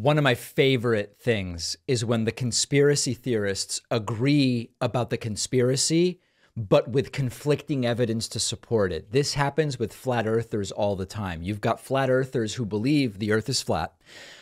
One of my favorite things is when the conspiracy theorists agree about the conspiracy, but with conflicting evidence to support it. This happens with flat earthers all the time. You've got flat earthers who believe the earth is flat,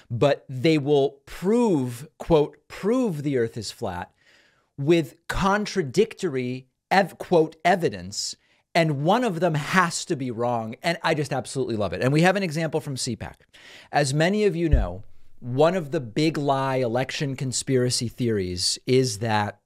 but they will prove, quote, prove the earth is flat with contradictory, ev- quote, evidence. And one of them has to be wrong. And I just absolutely love it. And we have an example from CPAC. As many of you know, one of the big lie election conspiracy theories is that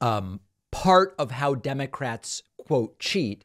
um, part of how Democrats, quote, cheat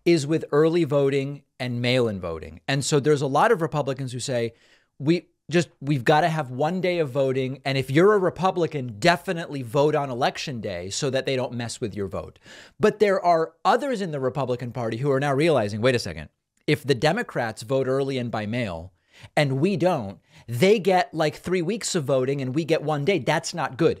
is with early voting and mail in voting. And so there's a lot of Republicans who say, we, just we've got to have one day of voting and if you're a republican definitely vote on election day so that they don't mess with your vote but there are others in the republican party who are now realizing wait a second if the democrats vote early and by mail and we don't they get like 3 weeks of voting and we get one day that's not good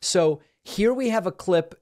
so here we have a clip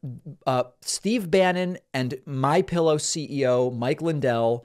uh, steve bannon and my pillow ceo mike lindell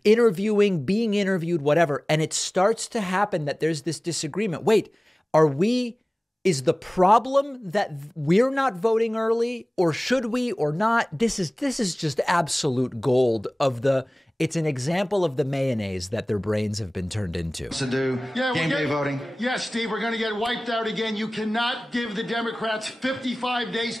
interviewing, being interviewed, whatever. And it starts to happen that there's this disagreement. Wait, are we, is the problem that we're not voting early or should we or not? This is, this is just absolute gold of the, it's an example of the mayonnaise that their brains have been turned into. To do yeah, game day voting. Yes, Steve, we're going to get wiped out again. You cannot give the Democrats 55 days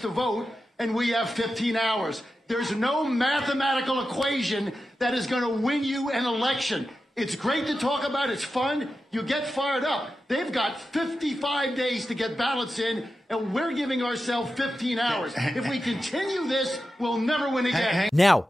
to vote, and we have 15 hours. There's no mathematical equation that is going to win you an election. It's great to talk about. It's fun. You get fired up. They've got 55 days to get ballots in, and we're giving ourselves 15 hours. If we continue this, we'll never win again. Now,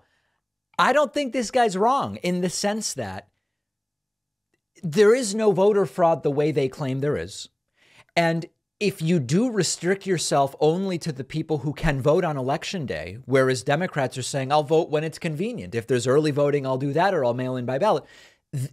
I don't think this guy's wrong in the sense that there is no voter fraud the way they claim there is. And if you do restrict yourself only to the people who can vote on election day, whereas Democrats are saying, I'll vote when it's convenient. If there's early voting, I'll do that or I'll mail in by ballot.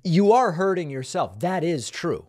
You are hurting yourself. That is true.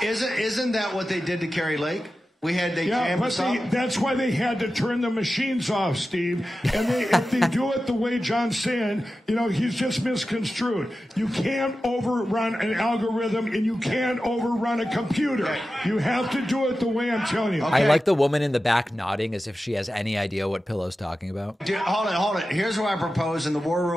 Isn't, isn't that what they did to Kari Lake? We had they yeah, but they, that's why they had to turn the machines off, Steve. And they, if they do it the way John's saying, you know, he's just misconstrued. You can't overrun an algorithm, and you can't overrun a computer. You have to do it the way I'm telling you. Okay. I like the woman in the back nodding as if she has any idea what Pillow's talking about. Dude, hold it, hold it. Here's what I propose, and the war room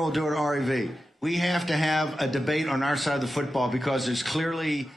will do it at REV. We have to have a debate on our side of the football because there's clearly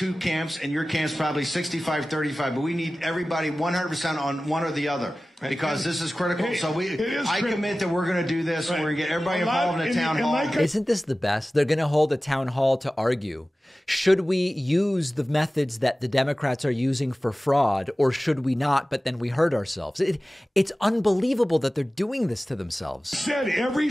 two camps, and your camp's probably 65 35, but we need everybody 100% on one or the other because this is critical. Hey, so we, I critical. commit that we're going to do this. Right. We're going to get everybody involved in the town hall. Isn't this the best? They're going to hold a town hall to argue. Should we use the methods that the Democrats are using for fraud, or should we not? But then we hurt ourselves. It, it's unbelievable that they're doing this to themselves. Said every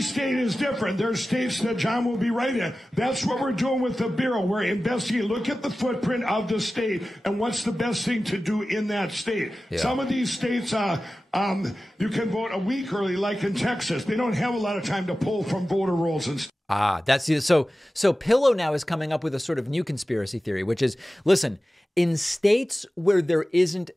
state is different. There's states that John will be right in. That's what we're doing with the bureau. We're investigating. Look at the footprint of the state and what's the best thing to do in that state. Yeah. Some of these states, uh, um, you can vote a week early, like in Texas. They don't have a lot of time to pull from voter rolls and stuff. Ah, that's so. So Pillow now is coming up with a sort of new conspiracy theory, which is: listen, in states where there isn't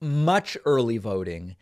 much early voting,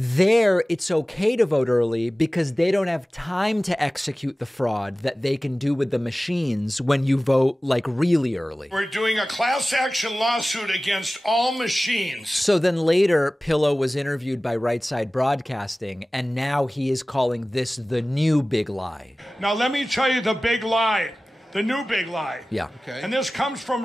there it's okay to vote early because they don't have time to execute the fraud that they can do with the machines when you vote like really early. We're doing a class action lawsuit against all machines. So then later, Pillow was interviewed by Right Side Broadcasting, and now he is calling this the new big lie. Now, let me tell you the big lie, the new big lie. Yeah. Okay. And this comes from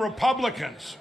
Republicans.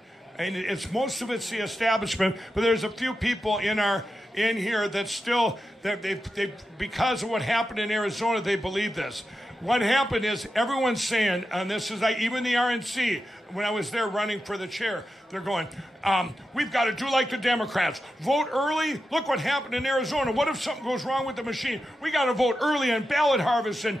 And it's most of it's the establishment, but there's a few people in our in here that still that they they because of what happened in Arizona they believe this. What happened is everyone's saying, and this is like even the RNC when I was there running for the chair, they're going, um, we've got to do like the Democrats. Vote early. Look what happened in Arizona. What if something goes wrong with the machine? We got to vote early and ballot harvest and,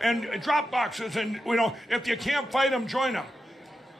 and drop boxes. And, you know, if you can't fight them, join them.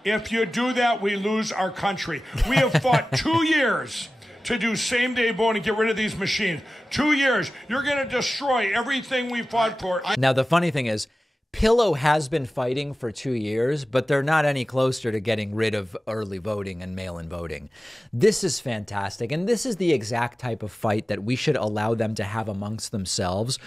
If you do that, we lose our country. We have fought two years to do same day voting, get rid of these machines. Two years, you're going to destroy everything we fought for. Now, the funny thing is, Pillow has been fighting for two years, but they're not any closer to getting rid of early voting and mail in voting. This is fantastic. And this is the exact type of fight that we should allow them to have amongst themselves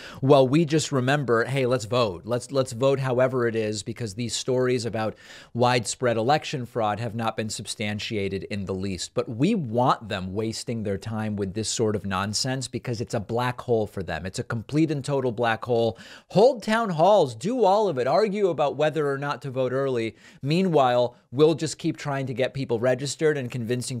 while we just remember, hey, let's vote. Let's let's vote however it is, because these stories about widespread election fraud have not been substantiated in the least. But we want them wasting their time with this sort of nonsense because it's a black hole for them. It's a complete and total black hole. Hold town halls, do all all of it, argue about whether or not to vote early. Meanwhile, we'll just keep trying to get people registered and convincing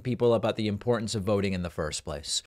people about the importance of voting in the first place.